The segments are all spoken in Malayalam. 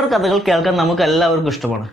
ത്രില്ലർ കഥകൾ കേൾക്കാൻ നമുക്ക് എല്ലാവർക്കും ഇഷ്ടമാണ്.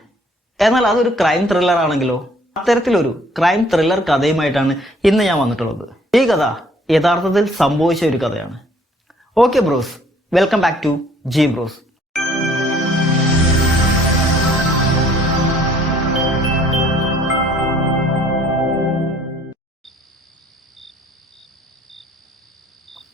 എന്നാൽ അതൊരു ക്രൈം ത്രില്ലർ ആണെങ്കിലോ? അത്തരത്തിലൊരു ക്രൈം ത്രില്ലർ കഥയുമായിട്ടാണ് ഇന്ന് ഞാൻ വന്നിട്ടുള്ളത്. ഈ കഥ യഥാർത്ഥത്തിൽ സംഭവിച്ച ഒരു കഥയാണ്. Okay bros welcome back to G bros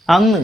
അന്ന്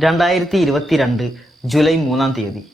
രണ്ടായിരത്തി ഇരുപത്തിരണ്ട് ജൂലൈ മൂന്നാം തീയതി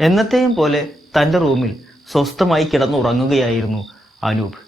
എന്നത്തെയും പോലെ തന്റെ റൂമിൽ സ്വസ്ഥമായി കിടന്നുറങ്ങുകയായിരുന്നു അനൂപ്.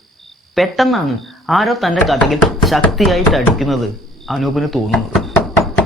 പെട്ടെന്നാണ് ആരോ തന്റെ കഥകിൽ ശക്തിയായിട്ട് അടിക്കുന്നത് അനൂപിന് തോന്നുന്നത്.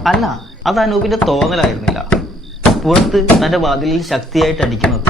അല്ല അത് അനൂപിന്റെ തോന്നലായിരുന്നില്ല. പുറത്ത് തന്റെ വാതിലിൽ ശക്തിയായിട്ട് അടിക്കുന്നത്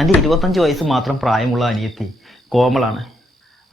തന്റെ ഇരുപത്തഞ്ച് വയസ്സ് മാത്രം പ്രായമുള്ള അനിയത്തി കോമളാണ്.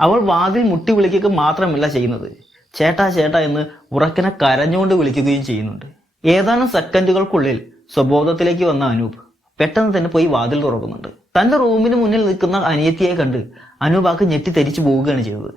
അവൾ വാതിൽ മുട്ടി വിളിക്കുക മാത്രമല്ല ചെയ്യുന്നത്. ചേട്ടാ ചേട്ടാ എന്ന് ഉറക്കനെ കരഞ്ഞുകൊണ്ട് വിളിക്കുകയും ചെയ്യുന്നുണ്ട്. ഏതാനും സെക്കൻഡുകൾക്കുള്ളിൽ സ്വബോധത്തിലേക്ക് വന്ന അനൂപ് പെട്ടെന്ന് തന്നെ പോയി വാതിൽ തുറക്കുന്നുണ്ട്. തന്റെ റൂമിന് മുന്നിൽ നിൽക്കുന്ന അനിയത്തിയെ കണ്ട് അനൂപ് ആക്ക് ഞെട്ടി തരിച്ചു പോവുകയാണ് ചെയ്തത്.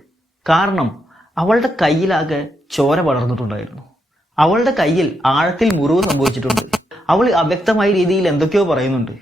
കാരണം അവളുടെ കയ്യിലാകെ ചോര പടർന്നിട്ടുണ്ടായിരുന്നു. അവളുടെ കയ്യിൽ ആഴത്തിൽ മുറിവ് സംഭവിച്ചിട്ടുണ്ട്. അവൾ അവ്യക്തമായ രീതിയിൽ എന്തൊക്കെയോ പറയുന്നുണ്ട്.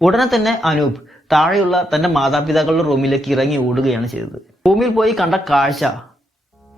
ഉടനെ തന്നെ അനൂപ് താഴെയുള്ള തന്റെ മാതാപിതാക്കളുടെ റൂമിലേക്ക് ഇറങ്ങി ഓടുകയാണ് ചെയ്തത്. റൂമിൽ പോയി കണ്ട കാഴ്ച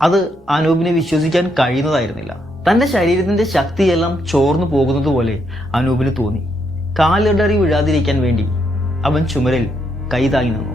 അത് അനൂപിനെ വിശ്വസിക്കാൻ കഴിയുന്നതായിരുന്നില്ല. തന്റെ ശരീരത്തിന്റെ ശക്തിയെല്ലാം ചോർന്നു പോകുന്നത് പോലെ അനൂപിന് തോന്നി. കാലിടറി വീഴാതിരിക്കാൻ വേണ്ടി അവൻ ചുമരിൽ കൈതാങ്ങി നിന്നു.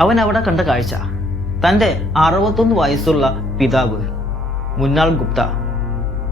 അവൻ അവിടെ കണ്ട കാഴ്ച. തന്റെ അറുപത്തൊന്ന് വയസ്സുള്ള പിതാവ് മുന്നാൾ ഗുപ്ത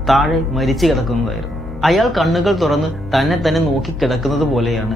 താഴെ മരിച്ചു കിടക്കുന്നതായിരുന്നു. അയാൾ കണ്ണുകൾ തുറന്ന് തന്നെ തന്നെ നോക്കി കിടക്കുന്നത് പോലെയാണ്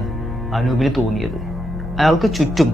അനൂപിന് തോന്നിയത്. അയാൾക്ക് ചുറ്റും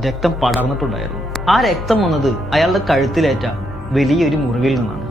രക്തം പടർന്നിട്ടുണ്ടായിരുന്നു. ആ രക്തം വന്നത് അയാളുടെ കഴുത്തിലേറ്റ വലിയൊരു മുറിവിൽ നിന്നാണ്.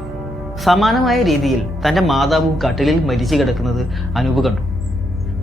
സമാനമായ രീതിയിൽ തന്റെ മാതാവും കട്ടിലിൽ മരിച്ചു കിടക്കുന്നത് അനൂപ് കണ്ടു.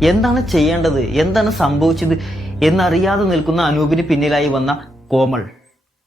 എന്താണ് ചെയ്യേണ്ടത്? എന്താണ് സംഭവിച്ചത്? എന്നറിയാതെ നിൽക്കുന്ന അനൂപിന് പിന്നിലായി വന്ന കോമൾ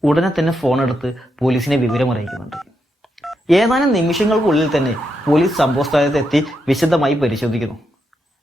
ഉടനെ തന്നെ ഫോൺ എടുത്ത് പോലീസിനെ വിവരം അറിയിക്കുന്നുണ്ട്. ഏതാനും നിമിഷങ്ങൾക്കുള്ളിൽ തന്നെ പോലീസ് സംഭവസ്ഥലത്തെത്തി വിശദമായി പരിശോധിക്കുന്നു.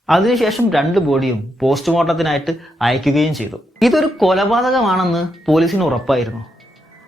അതിനുശേഷം രണ്ട് ബോഡിയും പോസ്റ്റ്മോർട്ടത്തിനായിട്ട് അയക്കുകയും ചെയ്തു. ഇതൊരു കൊലപാതകമാണെന്ന് പോലീസിന് ഉറപ്പായിരുന്നു.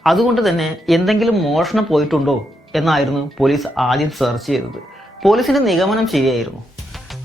അതുകൊണ്ട് തന്നെ എന്തെങ്കിലും മോഷണം പോയിട്ടുണ്ടോ എന്നായിരുന്നു പോലീസ് ആദ്യം സെർച്ച് ചെയ്തത്. പോലീസിന്റെ നിഗമനം ശരിയായിരുന്നു.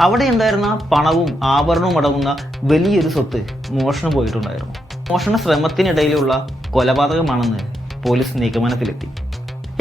അവിടെ ഉണ്ടായിരുന്ന പണവും ആഭരണവും അടങ്ങുന്ന വലിയൊരു സ്വത്ത് മോഷണം പോയിട്ടുണ്ടായിരുന്നു. മോഷണ ശ്രമത്തിനിടയിലുള്ള കൊലപാതകമാണെന്ന് പോലീസ് നിഗമനത്തിലെത്തി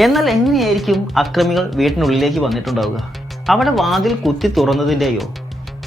എന്നാൽ എങ്ങനെയായിരിക്കും അക്രമികൾ വീട്ടിനുള്ളിലേക്ക് വന്നിട്ടുണ്ടാവുക? അവിടെ വാതിൽ കുത്തി തുറന്നതിന്റെയോ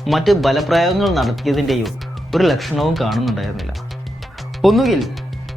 മറ്റ് ബലപ്രയോഗങ്ങൾ നടത്തിയതിന്റെയോ ഒരു ലക്ഷണവും കാണുന്നുണ്ടായിരുന്നില്ല. ഒന്നുകിൽ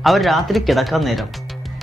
അവർ രാത്രി കിടക്കാൻ നേരം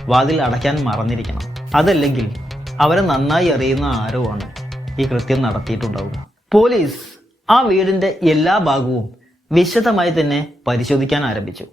വാതിൽ അടയ്ക്കാൻ മറന്നിരിക്കണം. അതല്ലെങ്കിൽ അവരെ നന്നായി അറിയുന്ന ആരോ ആണ് ഈ കൃത്യം നടത്തിയിട്ടുണ്ടാവുക. പോലീസ് ആ വീടിന്റെ എല്ലാ ഭാഗവും വിശദമായി തന്നെ പരിശോധിക്കാൻ ആരംഭിച്ചു.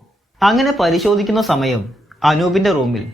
അങ്ങനെ പരിശോധിക്കുന്ന സമയം അനൂപിന്റെ റൂമിൽ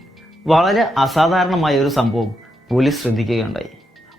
വളരെ അസാധാരണമായ ഒരു സംഭവം പോലീസ് ശ്രദ്ധിക്കുകയുണ്ടായി.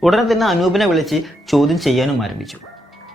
ഉടനെ തന്നെ അനൂപിനെ വിളിച്ച് ചോദ്യം ചെയ്യാനും ആരംഭിച്ചു.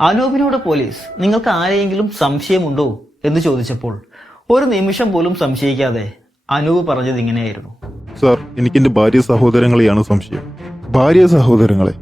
അനൂപിനോട് പോലീസ് നിങ്ങൾക്ക് ആരെയെങ്കിലും സംശയമുണ്ടോ? എന്ന് ചോദിച്ചപ്പോൾ ഒരു നിമിഷം പോലും സംശയിക്കാതെ അനൂപ് പറഞ്ഞത് ഇങ്ങനെയായിരുന്നു. സാർ എനിക്ക് എന്റെ ഭാര്യ സഹോദരങ്ങളെയാണ് സംശയം. ഭാര്യ സഹോദരങ്ങളെ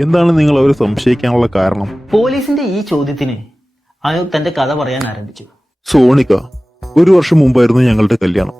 എന്താണ് നിങ്ങൾ അവരെ സംശയിക്കാനുള്ള കാരണം? പോലീസിന്റെ ഈ ചോദ്യത്തിന് അനൂപ് തന്റെ കഥ പറയാൻ ആരംഭിച്ചു. സോണിക ഒരു വർഷം മുമ്പായിരുന്നു ഞങ്ങളുടെ കല്യാണം.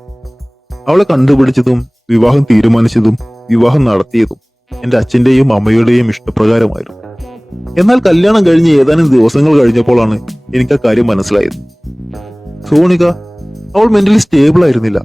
അവളെ കണ്ടുപിടിച്ചതും വിവാഹം തീരുമാനിച്ചതും വിവാഹം നടത്തിയതും എന്റെ അച്ഛന്റെയും അമ്മയുടെയും ഇഷ്ടപ്രകാരമായിരുന്നു. എന്നാൽ കല്യാണം കഴിഞ്ഞ് ഏതാനും ദിവസങ്ങൾ കഴിഞ്ഞപ്പോഴാണ് എനിക്ക് ആ കാര്യം മനസ്സിലായത്. സോണിക അവൾ മെന്റലി സ്റ്റേബിൾ ആയിരുന്നില്ല.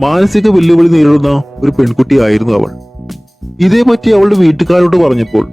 മാനസിക വെല്ലുവിളി നേരിടുന്ന ഒരു പെൺകുട്ടിയായിരുന്നു അവൾ. ഇതേപറ്റി അവളുടെ വീട്ടുകാരോട് പറഞ്ഞപ്പോൾ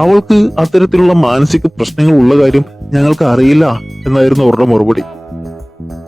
അവൾക്ക് അത്തരത്തിലുള്ള മാനസിക പ്രശ്നങ്ങൾ ഉള്ള കാര്യം ഞങ്ങൾക്ക് അറിയില്ല എന്നായിരുന്നു അവരുടെ മറുപടി.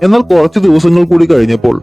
എന്നാൽ കുറച്ച് ദിവസങ്ങൾ കൂടി കഴിഞ്ഞപ്പോൾ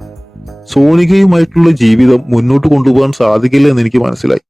സോണികയുമായിട്ടുള്ള ജീവിതം മുന്നോട്ട് കൊണ്ടുപോകാൻ സാധിക്കില്ല എന്ന് എനിക്ക് മനസ്സിലായി.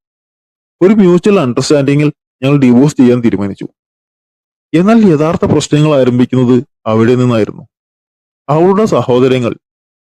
ഒരു മ്യൂച്വൽ അണ്ടർസ്റ്റാൻഡിങ്ങിൽ ഞങ്ങൾ ഡിവോഴ്സ് ചെയ്യാൻ തീരുമാനിച്ചു. എന്നാൽ യഥാർത്ഥ പ്രശ്നങ്ങൾ ആരംഭിക്കുന്നത് അവിടെ നിന്നായിരുന്നു. അവളുടെ സഹോദരങ്ങൾ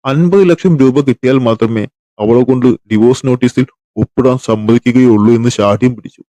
അൻപത് ലക്ഷം രൂപ കിട്ടിയാൽ മാത്രമേ അവളെ കൊണ്ട് ഡിവോഴ്സ് നോട്ടീസിൽ ഒപ്പിടാൻ സമ്മതിക്കുകയുള്ളൂ എന്ന് ശാഠ്യം പിടിച്ചു.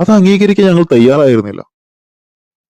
അത് അംഗീകരിക്കാൻ ഞങ്ങൾ തയ്യാറായിരുന്നില്ല.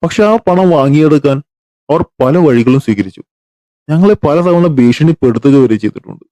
പക്ഷെ ആ പണം വാങ്ങിയെടുക്കാൻ അവർ പല വഴികളും സ്വീകരിച്ചു. ഞങ്ങളെ പലതവണ ഭീഷണിപ്പെടുത്തുക വരെ ചെയ്തിട്ടുണ്ട്.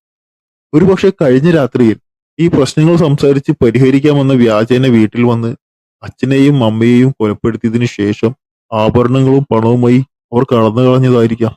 ഒരുപക്ഷെ കഴിഞ്ഞ രാത്രിയിൽ ഈ പ്രശ്നങ്ങൾ സംസാരിച്ച് പരിഹരിക്കാമെന്ന വ്യാജേന വീട്ടിൽ വന്ന് അച്ഛനെയും അമ്മയെയും കൊലപ്പെടുത്തിയതിനു ശേഷം ആഭരണങ്ങളും പണവുമായി അവർ കടന്നു കളഞ്ഞതായിരിക്കാം.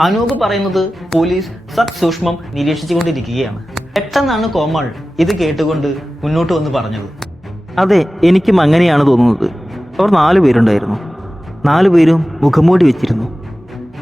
അനൂപ് പറയുന്നത് പോലീസ് സസൂക്ഷ്മം നിരീക്ഷിച്ചുകൊണ്ടിരിക്കുകയാണ്. പെട്ടെന്നാണ് കോമൾ ഇത് കേട്ടുകൊണ്ട് മുന്നോട്ട് വന്ന് പറഞ്ഞത്. അതെ എനിക്കും അങ്ങനെയാണ് തോന്നുന്നത്. അവർ നാലു പേരുണ്ടായിരുന്നു. നാലു പേരും മുഖംമൂടി വെച്ചിരുന്നു.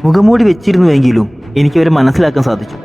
മുഖംമൂടി വെച്ചിരുന്നുവെങ്കിലും എനിക്കവരെ മനസ്സിലാക്കാൻ സാധിച്ചു.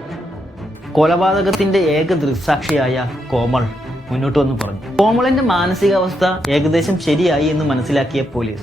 കൊലപാതകത്തിന്റെ ഏക ദൃക്സാക്ഷിയായ കോമൾ മുന്നോട്ട് വന്ന് പറഞ്ഞു. കോമളിന്റെ മാനസികാവസ്ഥ ഏകദേശം ശരിയായി എന്ന് മനസ്സിലാക്കിയ പോലീസ്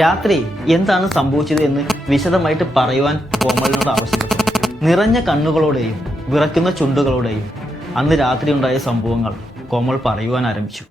രാത്രി എന്താണ് സംഭവിച്ചത് എന്ന് വിശദമായിട്ട് പറയുവാൻ കോമളിനോട് ആവശ്യപ്പെട്ടു. നിറഞ്ഞ കണ്ണുകളോടെയും വിറയ്ക്കുന്ന ചുണ്ടുകളോടെയും അന്ന് രാത്രി ഉണ്ടായ സംഭവങ്ങൾ കോമൾ പറയുവാൻ ആരംഭിച്ചു.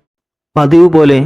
പതിവ് പോലെ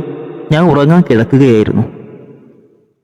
ഞാൻ ഉറങ്ങാൻ കിടക്കുകയായിരുന്നു.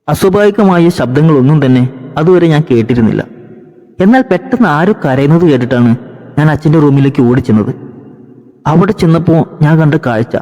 അസ്വാഭാവികമായ ശബ്ദങ്ങളൊന്നും തന്നെ അതുവരെ ഞാൻ കേട്ടിരുന്നില്ല. എന്നാൽ പെട്ടെന്ന് ആരോ കരയുന്നത് കേട്ടിട്ടാണ് ഞാൻ അച്ഛന്റെ റൂമിലേക്ക് ഓടിച്ചെന്നത് അവിടെ ചെന്നപ്പോൾ ഞാൻ കണ്ട കാഴ്ച.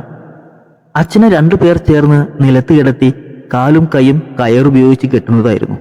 അച്ഛനെ രണ്ടു പേർ ചേർന്ന് നിലത്ത് കിടത്തി കാലും കൈയും കയറുപയോഗിച്ച് കെട്ടുന്നതായിരുന്നു.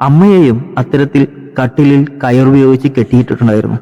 അമ്മയെയും അത്തരത്തിൽ കട്ടിലിൽ കയറുപയോഗിച്ച് കെട്ടിയിട്ടിട്ടുണ്ടായിരുന്നു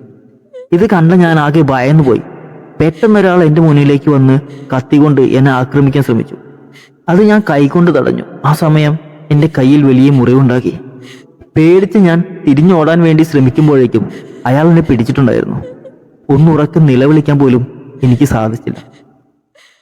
ഇത് കണ്ട ഞാൻ ആകെ ഭയന്നു പോയി പെട്ടെന്നൊരാൾ എന്റെ മുന്നിലേക്ക് വന്ന് കത്തികൊണ്ട് എന്നെ ആക്രമിക്കാൻ ശ്രമിച്ചു. അത് ഞാൻ കൈകൊണ്ട് തടഞ്ഞു. ആ സമയം എന്റെ കയ്യിൽ വലിയ മുറിവുണ്ടാക്കി. പേടിച്ച് ഞാൻ തിരിഞ്ഞോടാൻ വേണ്ടി ശ്രമിക്കുമ്പോഴേക്കും അയാൾ എന്നെ പിടിച്ചിട്ടുണ്ടായിരുന്നു. ഒന്നുറക്കം നിലവിളിക്കാൻ പോലും എനിക്ക് സാധിച്ചില്ല.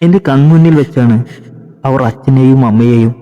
എന്റെ കൺമുന്നിൽ വെച്ചാണ് അവർ അച്ഛനെയും അമ്മയെയും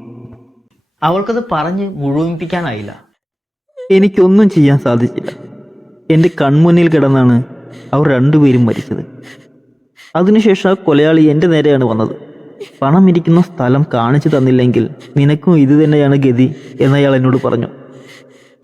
അവൾക്കത് പറഞ്ഞ് മുഴുവിപ്പിക്കാനായില്ല. എനിക്കൊന്നും ചെയ്യാൻ സാധിച്ചില്ല. എന്റെ കൺമുന്നിൽ കിടന്നാണ് അവർ രണ്ടുപേരും മരിച്ചത്. അതിനുശേഷം ആ കൊലയാളി എന്റെ നേരെയാണ് വന്നത്. പണം ഇരിക്കുന്ന സ്ഥലം കാണിച്ചു തന്നില്ലെങ്കിൽ നിനക്കും ഇത് തന്നെയാണ് ഗതി എന്നയാൾ എന്നോട് പറഞ്ഞു.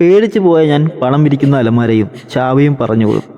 പേടിച്ചു പോയ ഞാൻ പണം ഇരിക്കുന്ന അലമാരയും ചാവയും കൊടുത്തു.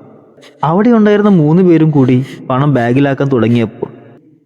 അവിടെ ഉണ്ടായിരുന്ന മൂന്ന് പേരും കൂടി പണം ബാഗിലാക്കാൻ തുടങ്ങിയപ്പോൾ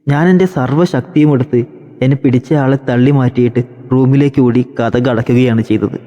ഞാൻ എന്റെ സർവശക്തിയും എടുത്ത് എന്നെ പിടിച്ച ആളെ തള്ളി മാറ്റിയിട്ട് റൂമിലേക്ക് ഓടി കഥ അടയ്ക്കുകയാണ് ചെയ്തത്.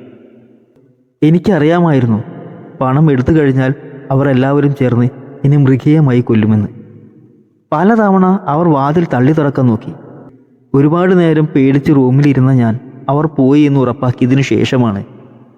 എനിക്കറിയാമായിരുന്നു പണം എടുത്തു കഴിഞ്ഞാൽ അവർ എല്ലാവരും ചേർന്ന് ഇനി മൃഗീയമായി കൊല്ലുമെന്ന്. പലതവണ അവർ വാതിൽ തള്ളി തുറക്കാൻ നോക്കി. ഒരുപാട് നേരം പേടിച്ച് റൂമിലിരുന്ന ഞാൻ അവർ പോയി എന്ന് ഉറപ്പാക്കിയതിനു ശേഷമാണ്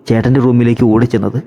ചേട്ടന്റെ റൂമിലേക്ക് ഓടിച്ചെന്നത്.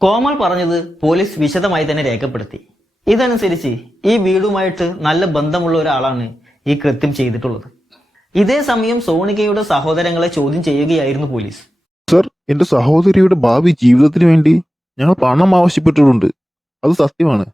കോമൾ പറഞ്ഞത് പോലീസ് വിശദമായി തന്നെ രേഖപ്പെടുത്തി. ഇതനുസരിച്ച് ഈ വീടുമായിട്ട് നല്ല ബന്ധമുള്ള ഒരാളാണ് ഈ കൃത്യം ചെയ്തിട്ടുള്ളത്. ഇതേ സമയം സോണികയുടെ സഹോദരങ്ങളെ ചോദ്യം ചെയ്യുകയായിരുന്നു പോലീസ്. സർ എന്റെ സഹോദരിയുടെ ഭാവി ജീവിതത്തിന് വേണ്ടി ഞങ്ങൾ പണം ആവശ്യപ്പെട്ടിട്ടുണ്ട്. അത് സത്യമാണ്.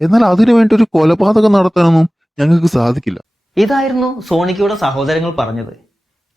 എന്നാൽ അതിനു വേണ്ടി ഒരു കൊലപാതകം നടത്താനൊന്നും ഞങ്ങൾക്ക് സാധിക്കില്ല. ഇതായിരുന്നു സോണിക്കയുടെ സഹോദരങ്ങൾ പറഞ്ഞത്.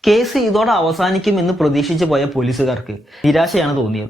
കേസ് ഇതോടെ അവസാനിക്കും എന്ന് പ്രതീക്ഷിച്ചു പോയ പോലീസുകാർക്ക് നിരാശയാണ് തോന്നിയത്.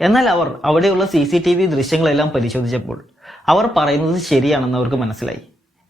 എന്നാൽ അവർ അവിടെയുള്ള സി സി ടി വി ദൃശ്യങ്ങളെല്ലാം പരിശോധിച്ചപ്പോൾ അവർ പറയുന്നത് ശരിയാണെന്ന് അവർക്ക് മനസ്സിലായി.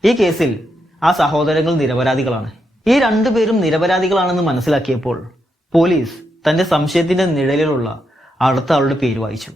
ഈ കേസിൽ ആ സഹോദരങ്ങൾ നിരപരാധികളാണ്. ഈ രണ്ടുപേരും നിരപരാധികളാണെന്ന് മനസ്സിലാക്കിയപ്പോൾ പോലീസ് തന്റെ സംശയത്തിന്റെ നിഴലിലുള്ള അടുത്ത ആളുടെ പേര് വായിച്ചു.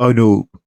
അനൂപ്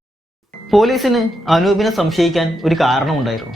പോലീസിന് അനൂപിനെ സംശയിക്കാൻ ഒരു കാരണമുണ്ടായിരുന്നു.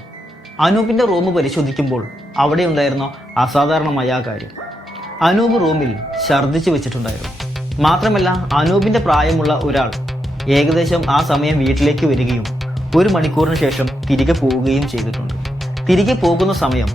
അനൂപിന്റെ റൂം പരിശോധിക്കുമ്പോൾ അവിടെ ഉണ്ടായിരുന്ന അസാധാരണമായ കാര്യം. അനൂപ് റൂമിൽ ഛർദ്ദിച്ചു വെച്ചിട്ടുണ്ടായിരുന്നു. മാത്രമല്ല അനൂപിന്റെ പ്രായമുള്ള ഒരാൾ ഏകദേശം ആ സമയം വീട്ടിലേക്ക് വരികയും ഒരു മണിക്കൂറിന് ശേഷം തിരികെ പോവുകയും ചെയ്തിട്ടുണ്ട്. തിരികെ പോകുന്ന സമയം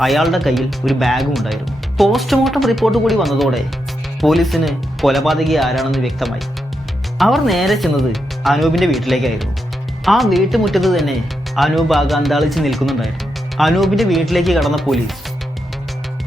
അയാളുടെ കയ്യിൽ ഒരു ബാഗും ഉണ്ടായിരുന്നു. പോസ്റ്റ്മോർട്ടം റിപ്പോർട്ട് കൂടി വന്നതോടെ പോലീസിന് കൊലപാതകി ആരാണെന്ന് വ്യക്തമായി. അവർ നേരെ ചെന്നത് അനൂപിന്റെ വീട്ടിലേക്കായിരുന്നു. ആ വീട്ടുമുറ്റത്ത് തന്നെ അനൂപ് ആകാന്താളിച്ച് നിൽക്കുന്നുണ്ടായിരുന്നു. അനൂപിന്റെ വീട്ടിലേക്ക് കടന്ന പോലീസ്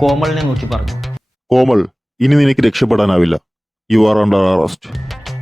കോമളിനെ നോക്കി പറഞ്ഞു. കോമൾ ഇനി നിനക്ക് രക്ഷപ്പെടാനാവില്ല. യു ആർ അണ്ടർ അറസ്റ്റ്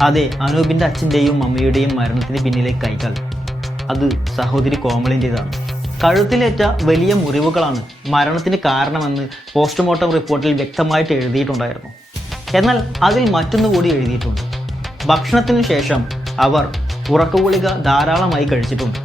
അതെ അനൂപിന്റെ അച്ഛന്റെയും അമ്മയുടെയും മരണത്തിന് പിന്നിലെ കൈകൾ. അത് സഹോദരി കോമളിന്റെതാണ് കഴുത്തിലേറ്റ വലിയ മുറിവുകളാണ് മരണത്തിന് കാരണമെന്ന് പോസ്റ്റ്മോർട്ടം റിപ്പോർട്ടിൽ വ്യക്തമായിട്ട് എഴുതിയിട്ടുണ്ടായിരുന്നു. എന്നാൽ അതിൽ മറ്റൊന്നുകൂടി എഴുതിയിട്ടുണ്ട്. ഭക്ഷണത്തിനു ശേഷം അവർ ഉറക്കഗുളിക ധാരാളമായി കഴിച്ചിട്ടുണ്ട്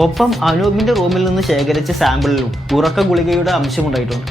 ഒപ്പം അനൂപിന്റെ റൂമിൽ നിന്ന് ശേഖരിച്ച സാമ്പിളിലും ഉറക്ക ഗുളികയുടെ അംശമുണ്ടായിട്ടുണ്ട്.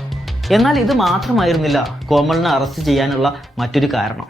എന്നാൽ ഇത് മാത്രമായിരുന്നില്ല കോമളിനെ അറസ്റ്റ് ചെയ്യാനുള്ള മറ്റൊരു കാരണം.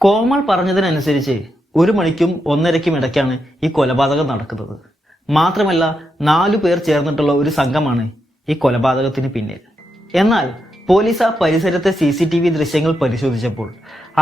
കോമൾ പറഞ്ഞതിനനുസരിച്ച് ഒരു മണിക്കും ഒന്നരയ്ക്കും ഇടയ്ക്കാണ് ഈ കൊലപാതകം നടക്കുന്നത്. മാത്രമല്ല നാലു പേർ ചേർന്നിട്ടുള്ള ഒരു സംഘമാണ് ഈ കൊലപാതകത്തിന് പിന്നിൽ. എന്നാൽ പോലീസ് ആ പരിസരത്തെ സി സി ടി വി ദൃശ്യങ്ങൾ പരിശോധിച്ചപ്പോൾ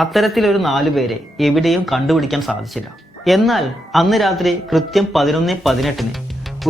അത്തരത്തിലൊരു നാലുപേരെ എവിടെയും കണ്ടുപിടിക്കാൻ സാധിച്ചില്ല. എന്നാൽ അന്ന് രാത്രി കൃത്യം പതിനൊന്ന് പതിനെട്ടിന്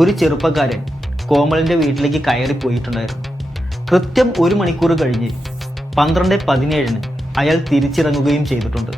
ഒരു ചെറുപ്പക്കാരൻ കോമളിന്റെ വീട്ടിലേക്ക് കയറി പോയിട്ടുണ്ടായിരുന്നു. കൃത്യം ഒരു മണിക്കൂർ കഴിഞ്ഞ് പന്ത്രണ്ട് പതിനേഴിന് അയാൾ തിരിച്ചിറങ്ങുകയും ചെയ്തിട്ടുണ്ട്.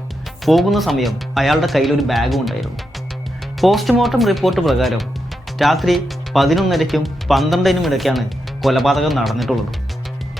പോകുന്ന സമയം അയാളുടെ കയ്യിൽ ഒരു ബാഗും ഉണ്ടായിരുന്നു. പോസ്റ്റ്മോർട്ടം റിപ്പോർട്ട് പ്രകാരം രാത്രി പതിനൊന്നരയ്ക്കും പന്ത്രണ്ടിനും ഇടയ്ക്കാണ് കൊലപാതകം നടന്നിട്ടുള്ളത്.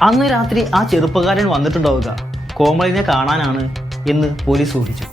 അന്ന് രാത്രി ആ ചെറുപ്പക്കാരൻ വന്നിട്ടുണ്ടാവുക. കോമളിനെ കാണാനാണ് എന്ന് പോലീസ് ഊഹിച്ചു.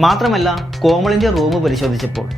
മാത്രമല്ല കോമളിന്റെ റൂം പരിശോധിച്ചപ്പോൾ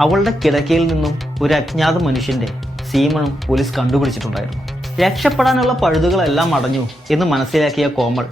അവളുടെ കിടക്കയിൽ നിന്നും ഒരു അജ്ഞാത മനുഷ്യന്റെ സീമണും പോലീസ് കണ്ടുപിടിച്ചിട്ടുണ്ടായിരുന്നു. രക്ഷപ്പെടാനുള്ള പഴുതുകളെല്ലാം അടഞ്ഞു എന്ന് മനസ്സിലാക്കിയ കോമൾ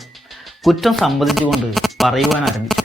കുറ്റം സമ്മതിച്ചുകൊണ്ട് പറയുവാൻ ആരംഭിച്ചു.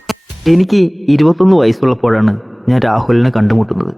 എനിക്ക് ഇരുപത്തൊന്ന് വയസ്സുള്ളപ്പോഴാണ് ഞാൻ രാഹുലിനെ കണ്ടുമുട്ടുന്നത്.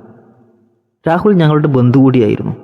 രാഹുൽ ഞങ്ങളുടെ ബന്ധു കൂടിയായിരുന്നു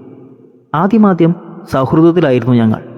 ആദ്യമാദ്യം സൗഹൃദത്തിലായിരുന്നു ഞങ്ങൾ.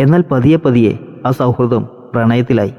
എന്നാൽ പതിയെ പതിയെ ആ സൗഹൃദം പ്രണയത്തിലായി.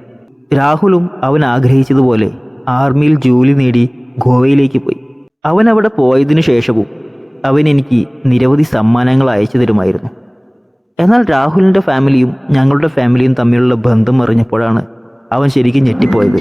രാഹുലും അവൻ ആഗ്രഹിച്ചതുപോലെ ആർമിയിൽ ജോലി നേടി ഗോവയിലേക്ക് പോയി. അവൻ അവിടെ പോയതിനു ശേഷവും അവൻ എനിക്ക് നിരവധി സമ്മാനങ്ങൾ അയച്ചു തരുമായിരുന്നു. എന്നാൽ രാഹുലിന്റെ ഫാമിലിയും ഞങ്ങളുടെ ഫാമിലിയും തമ്മിലുള്ള ബന്ധം അറിഞ്ഞപ്പോഴാണ് അവൻ ശരിക്കും ഞെട്ടിപ്പോയത്.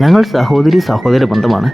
ഞങ്ങൾ സഹോദരി സഹോദര ബന്ധമാണ്.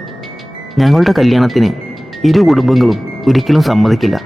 ഞങ്ങളുടെ കല്യാണത്തിന് ഇരു കുടുംബങ്ങളും ഒരിക്കലും സമ്മതിക്കില്ല.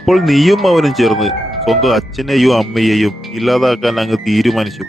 അപ്പോൾ നീയും അവനും ചേർന്ന് സ്വന്തം അച്ഛനെയും അമ്മയെയും ഇല്ലാതാക്കാൻ അങ്ങ് തീരുമാനിച്ചു.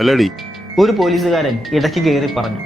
അല്ലടി. ഒരു പോലീസുകാരൻ ഇടയ്ക്ക് കയറി പറഞ്ഞു.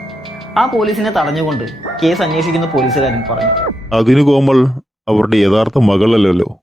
ആ പോലീസിനെ തടഞ്ഞുകൊണ്ട് കേസ് അന്വേഷിക്കുന്ന പോലീസുകാരൻ പറഞ്ഞു. അതിനു കോമൾ അവരുടെ യഥാർത്ഥ മകളല്ലല്ലോ.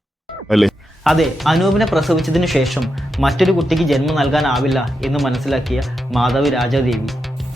അല്ലേ? അതെ അനൂപിനെ പ്രസവിച്ചതിനു ശേഷം മറ്റൊരു കുട്ടിക്ക് ജന്മം നൽകാനാവില്ല എന്ന് മനസ്സിലാക്കിയ മാധവ് രാജാദേവി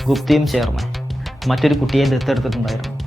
ഗുപ്തയും ചേർന്ന് മറ്റൊരു കുട്ടിയെ ദത്തെടുത്തിട്ടുണ്ടായിരുന്നു.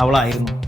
അവളായിരുന്നു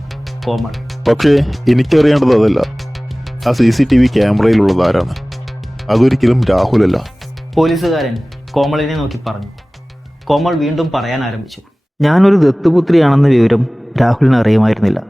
കോമൾ. പക്ഷേ എനിക്കറിയേണ്ടത് അതല്ല. ആ സി സി ടി വി ക്യാമറയിലുള്ളത് ആരാണ് അതൊരിക്കലും രാഹുലല്ല. പോലീസുകാരൻ കോമളിനെ നോക്കി പറഞ്ഞു. കോമൾ വീണ്ടും പറയാൻ ആരംഭിച്ചു. ഞാനൊരു ദത്തുപുത്രിയാണെന്ന വിവരം രാഹുലിന് അറിയുമായിരുന്നില്ല.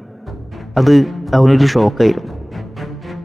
അത് അവനൊരു ഷോക്കായിരുന്നു.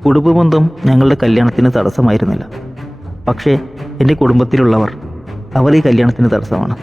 കുടുംബ ബന്ധം ഞങ്ങളുടെ കല്യാണത്തിന് തടസ്സമായിരുന്നില്ല. പക്ഷേ എന്റെ കുടുംബത്തിലുള്ളവർ അവർ ഈ കല്യാണത്തിന് തടസ്സമാണ്.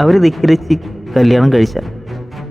അവർ ധിക്കരിച്ച് കല്യാണം കഴിച്ചാൽ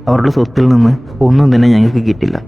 അവരുടെ സ്വത്തിൽ നിന്ന് ഒന്നും തന്നെ ഞങ്ങൾക്ക് കിട്ടില്ല.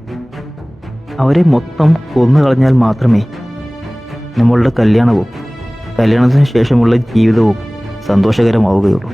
അവരെ മൊത്തം കൊന്നു കളഞ്ഞാൽ മാത്രമേ നമ്മളുടെ കല്യാണവും കല്യാണത്തിന് ശേഷമുള്ള ജീവിതവും സന്തോഷകരമാവുകയുള്ളൂ.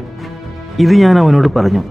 ഇത് ഞാൻ അവനോട് പറഞ്ഞു.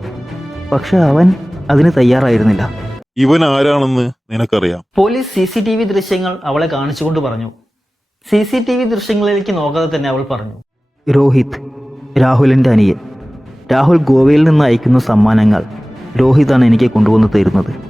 പക്ഷെ അവൻ അതിന് തയ്യാറായിരുന്നില്ല. ഇവൻ ആരാണെന്ന് നിനക്കറിയാം. Police C C T V ദൃശ്യങ്ങൾ അവളെ കാണിച്ചുകൊണ്ട് പറഞ്ഞു. സി സി ടി വി ദൃശ്യങ്ങളിലേക്ക് നോക്കാതെ തന്നെ അവൾ പറഞ്ഞു. രോഹിത് രാഹുലിന്റെ അനിയൻ. രാഹുൽ ഗോവയിൽ നിന്ന് അയക്കുന്ന സമ്മാനങ്ങൾ രോഹിതാണ് എനിക്ക് കൊണ്ടുവന്ന് തരുന്നത്.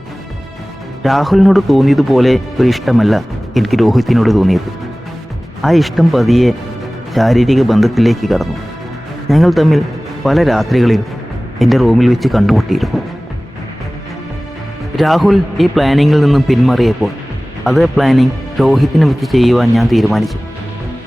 രാഹുലിനോട് തോന്നിയതുപോലെ ഒരു ഇഷ്ടമല്ല എനിക്ക് രോഹിത്തിനോട് തോന്നിയത്. ആ ഇഷ്ടം പതിയെ ശാരീരിക ബന്ധത്തിലേക്ക് കടന്നു. ഞങ്ങൾ തമ്മിൽ പല രാത്രികളിൽ എന്റെ റൂമിൽ വെച്ച് കണ്ടുമുട്ടിയിരുന്നു. രാഹുൽ ഈ പ്ലാനിങ്ങിൽ നിന്നും പിന്മാറിയപ്പോൾ അതേ പ്ലാനിങ് രോഹിത്തിനെ വെച്ച് ചെയ്യുവാൻ ഞാൻ തീരുമാനിച്ചു.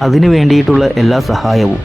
അതിനു വേണ്ടിയിട്ടുള്ള എല്ലാ സഹായവും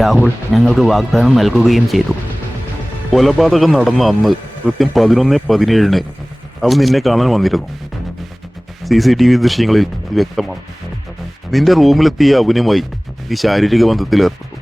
രാഹുൽ ഞങ്ങൾക്ക് വാഗ്ദാനം നൽകുകയും ചെയ്തു. കൊലപാതകം നടന്ന അന്ന് കൃത്യം പതിനൊന്ന് പതിനേഴിന് അവൻ നിന്നെ കാണാൻ വന്നിരുന്നു. സി സി ടി വി ദൃശ്യങ്ങളിൽ ഇത് വ്യക്തമാണ്. നിന്റെ റൂമിലെത്തിയ അവനുമായി നീ ശാരീരിക ബന്ധത്തിൽ ഏർപ്പെട്ടു.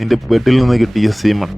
നിന്റെ ബെഡിൽ നിന്ന് കിട്ടിയ സീമൺ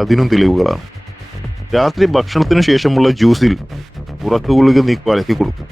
അതിനും തെളിവുകളാണ്. രാത്രി ഭക്ഷണത്തിനു ശേഷമുള്ള ജ്യൂസിൽ ഉറക്കഗുളിക നീ കലക്കി കൊടുക്കും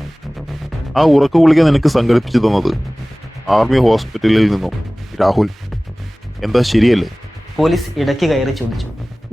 ആ ഉറക്കഗുളിക നിനക്ക് സംഘടിപ്പിച്ചു തന്നത് ആർമി ഹോസ്പിറ്റലിൽ നിന്നും രാഹുൽ? എന്താ ശരിയല്ലേ? പോലീസ് ഇടയ്ക്ക് കയറി ചോദിച്ചു.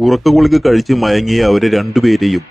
ഉറക്കഗുളിക കഴിച്ച് മയങ്ങിയ അവരെ രണ്ടുപേരെയും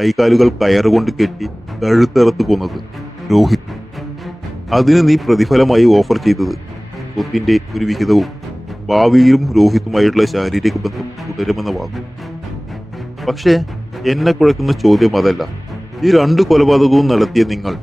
കൈകാലുകൾ കയറുകൊണ്ട് കെട്ടി കഴുത്തറുത്ത് കൊന്നത് രോഹിത്. അതിന് നീ പ്രതിഫലമായി ഓഫർ ചെയ്തത് സ്വത്തിന്റെ ഒരു വിഹിതവും ഭാവിയിലും രോഹിത്തുമായിട്ടുള്ള ശാരീരിക ബന്ധം തുടരുമെന്ന വാക്കും. പക്ഷേ എന്നെ കുഴക്കുന്ന ചോദ്യം അതല്ല. ഈ രണ്ട് കൊലപാതകവും നടത്തിയ നിങ്ങൾ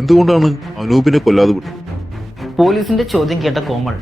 എന്തുകൊണ്ടാണ് അനൂപിനെ കൊല്ലാതെ വിട്ടത്? പോലീസിന്റെ ചോദ്യം കേട്ട കോമൾ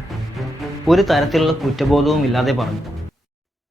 ഒരു തരത്തിലുള്ള കുറ്റബോധവും ഇല്ലാതെ പറഞ്ഞു.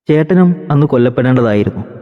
ചേട്ടനും അന്ന് കൊല്ലപ്പെടേണ്ടതായിരുന്നു.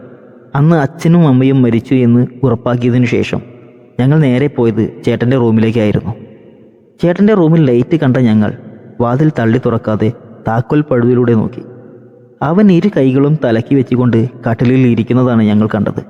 അന്ന് അച്ഛനും അമ്മയും മരിച്ചു എന്ന് ഉറപ്പാക്കിയതിനു ശേഷം ഞങ്ങൾ നേരെ പോയത് ചേട്ടന്റെ റൂമിലേക്കായിരുന്നു. ചേട്ടന്റെ റൂമിൽ ലൈറ്റ് കണ്ട ഞങ്ങൾ വാതിൽ തള്ളി തുറക്കാതെ താക്കോൽ പഴുതിലൂടെ നോക്കി. അവൻ ഇരു കൈകളും തലക്കി വെച്ചുകൊണ്ട് കട്ടിലിൽ ഇരിക്കുന്നതാണ് ഞങ്ങൾ കണ്ടത്.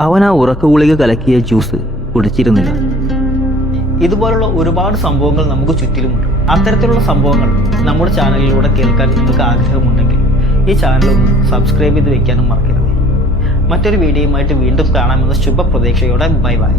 അവൻ ആ ഉറക്ക ഗുളിക കലക്കിയ ജ്യൂസ് കുടിച്ചിരുന്നില്ല. ഇതുപോലുള്ള ഒരുപാട് സംഭവങ്ങൾ നമുക്ക് ചുറ്റിലുമുണ്ട്. അത്തരത്തിലുള്ള സംഭവങ്ങൾ നമ്മുടെ ചാനലിലൂടെ കേൾക്കാൻ നിങ്ങൾക്ക് ആഗ്രഹമുണ്ടെങ്കിൽ ഈ ചാനൽ ഒന്ന് സബ്സ്ക്രൈബ് ചെയ്ത് വെക്കാനും മറക്കരുത്. മറ്റൊരു വീഡിയോയുമായിട്ട് വീണ്ടും കാണാമെന്ന ശുഭപ്രതീക്ഷയോടെ ബൈ ബൈ